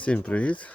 Всім привіт.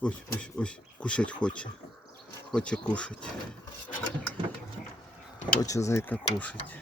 Ось, ось, ось, кушать хоче. Хоче кушать. Хоче зайка кушать.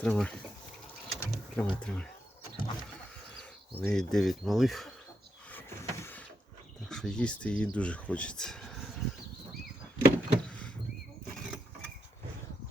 Тримай. Тримай, тримай. У неї 9 малих. Що їсти їй дуже хочеться.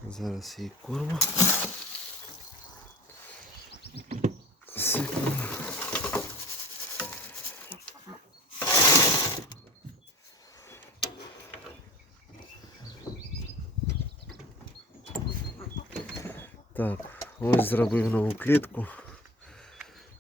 Зараз їй корма. Сипемо. Так, ось зробив нову клітку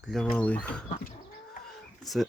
для малих. Це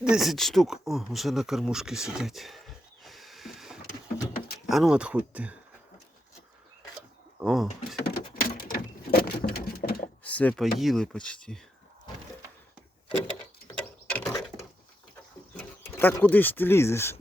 10 штук. О, вже на кормушці сидять. А ну отходьте. О. Все поїли почти. Так куди ж ти лізеш?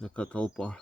Яка толпа.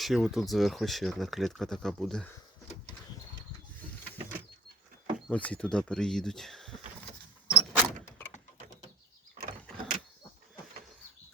Ще отут зверху ще одна клітка така буде. Оці туди переїдуть.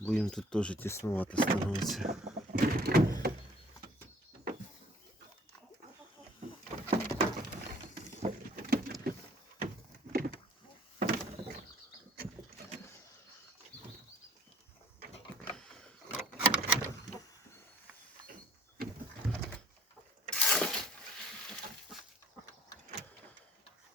Бо їм тут теж тіснувато становиться.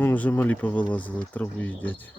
Вон вже малі повилазили, траву їдять.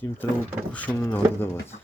Тим траву поки що не треба давати.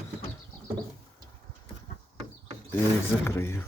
Я їх закрию.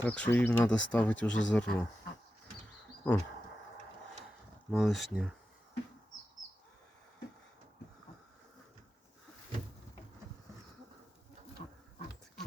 Так що їм треба ставити вже зерно. О, малишня.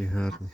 Такі гарні.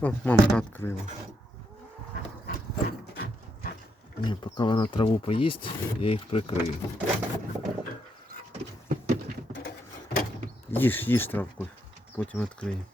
О, мамка відкрила. Ні, поки вона траву поїсть, я їх прикрию. Їж, їж травку, потім відкрию.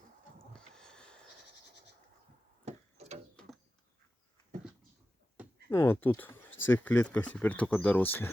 Ну а тут в цих клітках тепер тільки дорослі.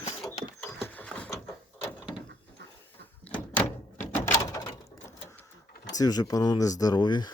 Ці вже пану не здорові.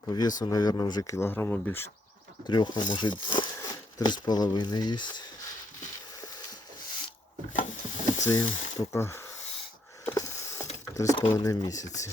По весу, мабуть, вже кілограма більше трьох, а може три з половиною є. Це їм тільки три з половиною місяці.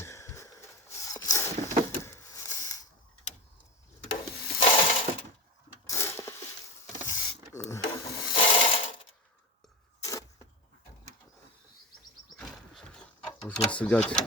Вже сидять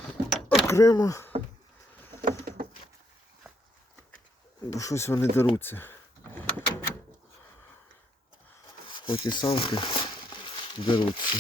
окремо. Бо щось вони деруться. Хоч і самки деруться.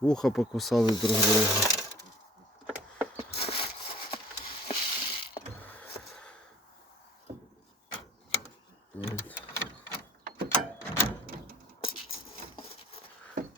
Вуха покусали друг друга.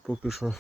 Поки що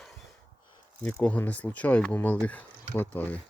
нікого не случаю, бо малих хватає.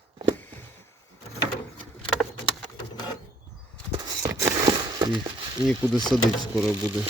І нікуди садити скоро буде.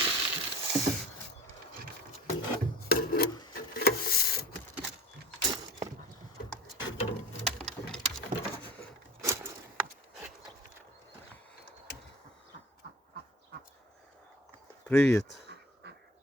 Привіт.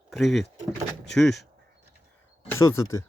Привіт. Чуєш? Що це ти?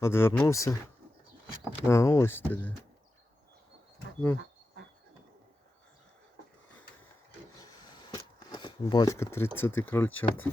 Одвернувся. А, ось ти де. Ну. батька 30 крольчат.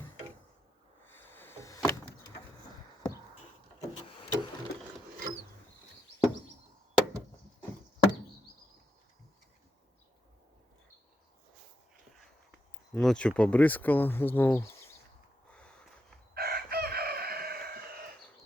Ночі побризкала знову.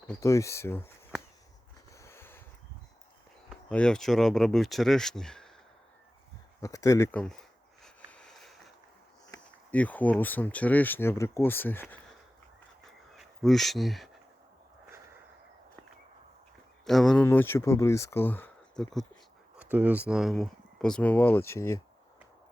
А то і все. А я вчора обробив черешні актеліком І хорусом черешні, абрикоси, вишні. А воно ночі побризкало. Так от хто його знає, позмивало чи ні.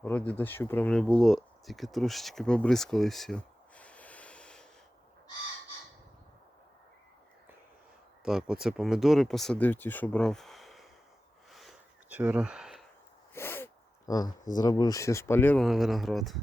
Вроді дощу прям не було, тільки трошечки побризкало і все. Так, оце помидори посадив ті, що брав вчора. А, зробив ще шпалеру на виноград.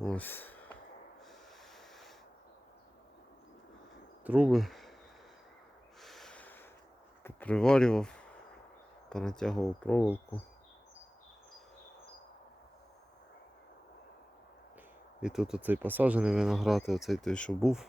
Ось. Труби. Поприварював, понатягував проволоку. І тут оцей посаджений виноград, оцей той, що був.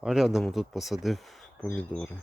А рядом тут посадив помідори.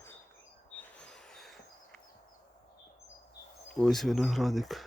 Ось виноградик.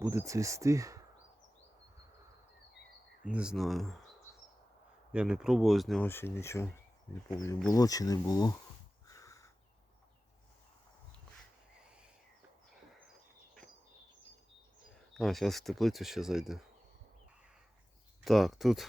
Буде цвісти. Не знаю. Я не пробував з нього ще нічого. Не пам'ятаю, було чи не було. А, зараз в теплицю ще зайде. Так, тут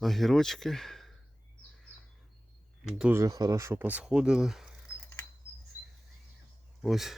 огірочки. Дуже хорошо посходили. Ось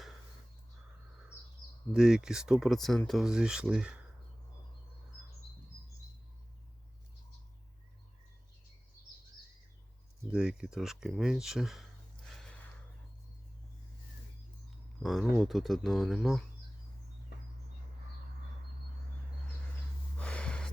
деякі 100% зійшли. Деякі трошки менше. А, ну тут одного нема.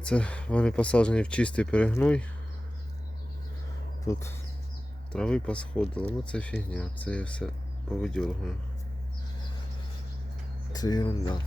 Це вони посаджені в чистий перегной. Тут трави посходило, ну це фігня, це я все повидергую. Це ерунда.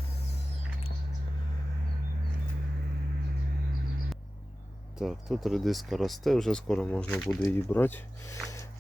Так, тут редиска росте, вже скоро можна буде її брати,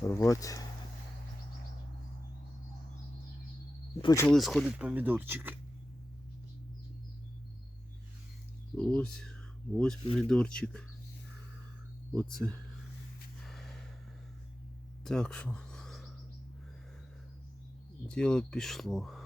рвати. Почали сходити помідорчики. Ось, ось помідорчик. Оце. Так що діло пішло.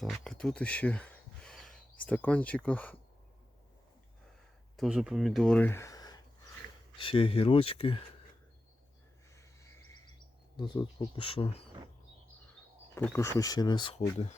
Так, і тут ще в стаканчиках теж помідори, ще гірочки. Ну тут поки що поки що ще не сходи.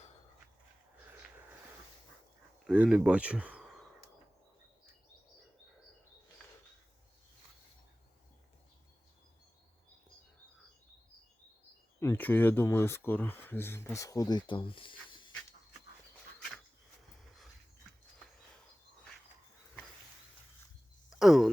Я не бачу. Нічого, я думаю, скоро посходить там.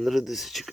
А, вон редисочка.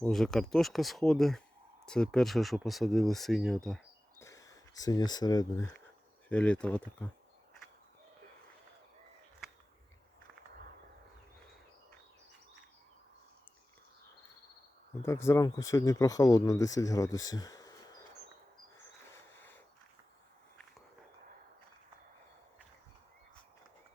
Уже картошка сходить. Це перше, що посадили синя ота. Синя середини. Фіолетова така. А так зранку сьогодні прохолодно, 10 градусів.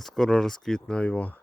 скоро розквітне айва.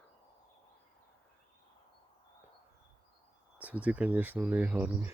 Цвіти, звісно, в неї гарні.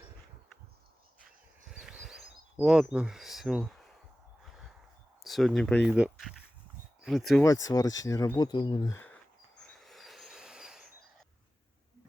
Ладно, все. Сьогодні поїду працювати, сварочні роботи у мене.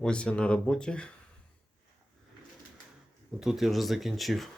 Ось я на роботі. Тут я вже закінчив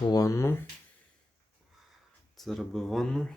ванну. Це робив ванну.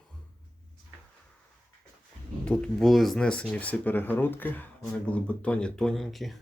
Тут були знесені всі перегородки, вони були бетонні, тоненькі.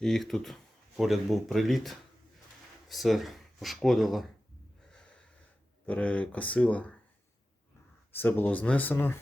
І їх тут поряд був приліт. Все пошкодила, перекосила. Все було знесено.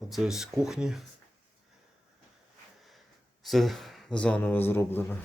Оце ось з кухні. Все заново зроблено.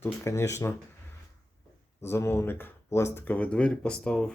Тут, звісно, замовник пластикові двері поставив.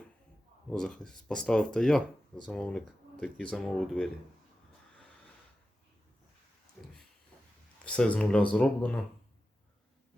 Ну, поставив то я, замовник такі замовив двері. Все з нуля зроблено.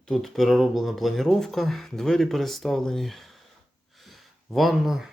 Тут перероблена планіровка, двері переставлені, ванна.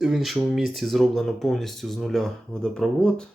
В іншому місці зроблено повністю з нуля водопровод.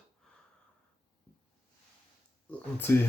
Цей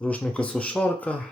рушникосушарка.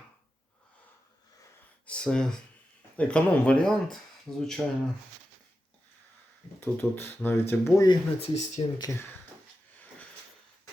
Все. Економ варіант, звичайно. Тут, тут навіть обої на цій стінці.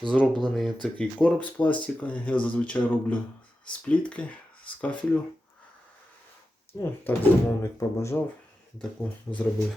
Зроблений такий короб з пластика. Я зазвичай роблю з плітки, з кафелю. Ну, так замовник побажав. Таку зробив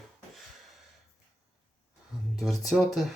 дверцята.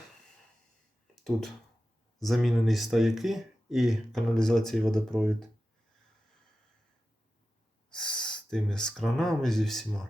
Тут замінені стояки і каналізація і водопровід. З тими з кранами зі всіма.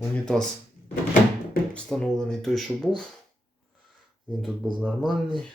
Унітаз встановлений той, що був. Він тут був нормальний.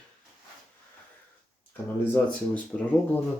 Каналізація ось перероблена.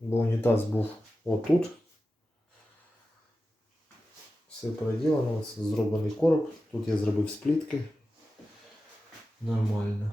Бо унітаз був отут. Все переділено, ось зроблений короб. Тут я зробив сплітки. Нормально.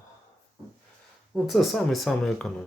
Ну, це самий-самий економ.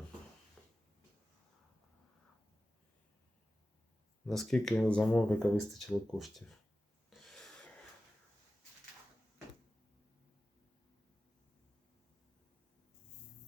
Наскільки у замовника вистачило коштів.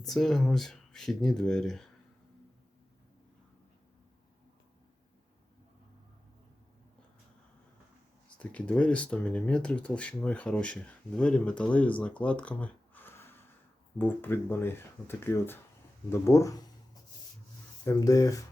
Це ось вхідні двері. Ось такі двері 100 мм толщиною, хороші двері, металеві з накладками. Був придбаний отакий от добор МДФ.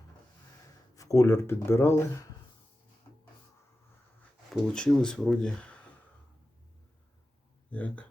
В колір підбирали. Получилось вроді як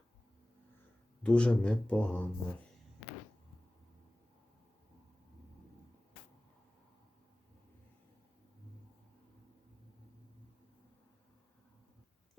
дуже непогано.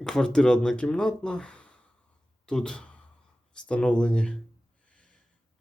Квартира однокімнатна. Тут встановлені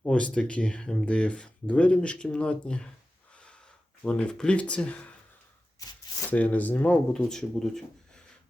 ось такі МДФ двері міжкімнатні. Вони в плівці. Це я не знімав, бо тут ще будуть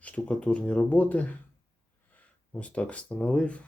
штукатурні роботи. Ось так встановив.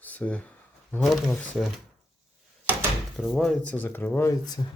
Все гарно, все відкривається, закривається.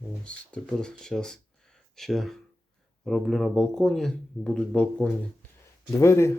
Ось тепер зараз ще роблю на балконі. Будуть балконні двері,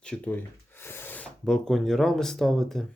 чи той балконні рами ставити.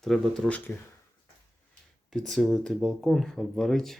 Треба трошки підсилити балкон, обварити.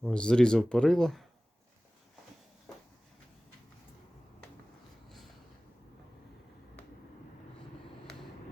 Ось зрізав перила.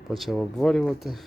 Почав обварювати,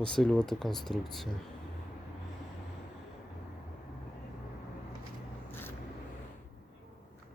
посилювати конструкцію.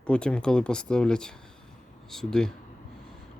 Потім, коли поставлять сюди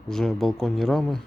вже балконні рами,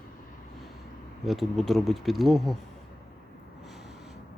я тут буду робити підлогу.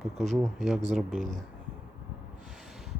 Покажу, як зробили.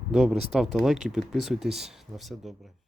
Добре, ставте лайки, підписуйтесь. На все добре.